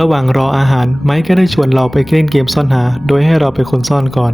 ระหว่างรออาหารไม้ก็ได้ชวนเราไปเล่นเกมซ่อนหา โดยให้เราเป็นคนซ่อนก่อน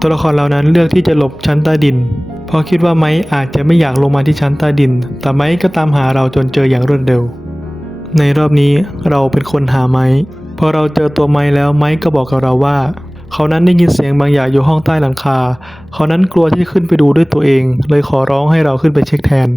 ตัวละครเรานั้นเลือกที่จะหลบชั้นใต้ดิน เพราะคิดว่าไม้อาจจะไม่อยากลงมาที่ชั้นใต้ดิน แต่ไม้ก็ตามหาเราจนเจออย่างรวดเร็ว ในรอบนี้เราเป็นคนหาไม้พอเราเจอตัวไม้แล้วไม้ก็บอกกับเราว่า เขานั้นได้ยินเสียงบางอย่างอยู่ห้องใต้หลังคา เขานั้นกลัวที่จะขึ้นไปดูด้วยตัวเอง เลยขอร้องให้เราขึ้นไปเช็คแทน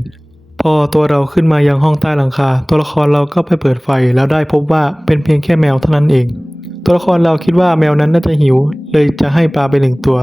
พอตัวเราขึ้นมายังห้องใต้หลังคา ตัวละครเราก็ไปเปิดไฟแล้วได้พบว่าเป็นเพียงแค่แมวเท่านั้นเอง ตัวละครเราคิดว่าแมวนั้นน่าจะหิว เลยจะให้ปลาไปหนึ่งตัว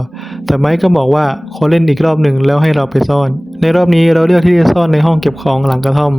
แต่ไม้ก็บอกว่าขอเล่นอีกรอบหนึ่งแล้วให้เราไปซ่อน ในรอบนี้เราเลือกที่จะซ่อนในห้องเก็บของหลังกระท่อม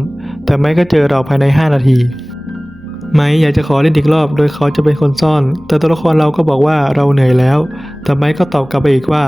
แต่ไม้ก็เจอเราภายใน 5 นาที ไม้อยากจะขอเล่นอีกรอบ โดยเขาจะเป็นคนซ่อน แต่ตัวละครเราก็บอกว่าเราเหนื่อยแล้ว แต่ไม้ก็ตอบกลับไปอีกว่า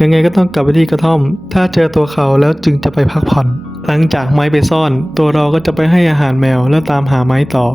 ยังไงก็ต้องกลับไปที่กระท่อม ถ้าเจอตัวเขาแล้วจึงจะไปพักผ่อน หลังจากไม้ไปซ่อน ตัวเราก็จะไปให้อาหารแมวแล้วตามหาไม้ต่อ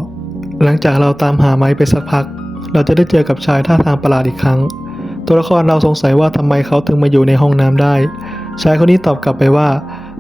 หลังจากเราตามหาไม้ไปสักพัก เราจะได้เจอกับชายท่าทางประหลาดอีกครั้ง ตัวละครเราสงสัยว่าทำไมเขาถึงมาอยู่ในห้องน้ำได้ ชายคนนี้ตอบกลับไปว่า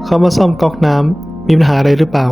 เขามาซ่อมก๊อกน้ำมีปัญหาอะไรหรือเปล่า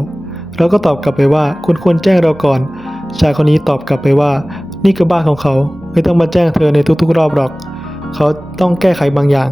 เราก็ตอบกลับไปว่าคุณควรแจ้งเราก่อน ชายคนนี้ตอบกลับไปว่า นี่คือบ้านของเขา ไม่ต้องมาแจ้งเธอในทุกๆ รอบหรอก เขาต้องแก้ไขบางอย่าง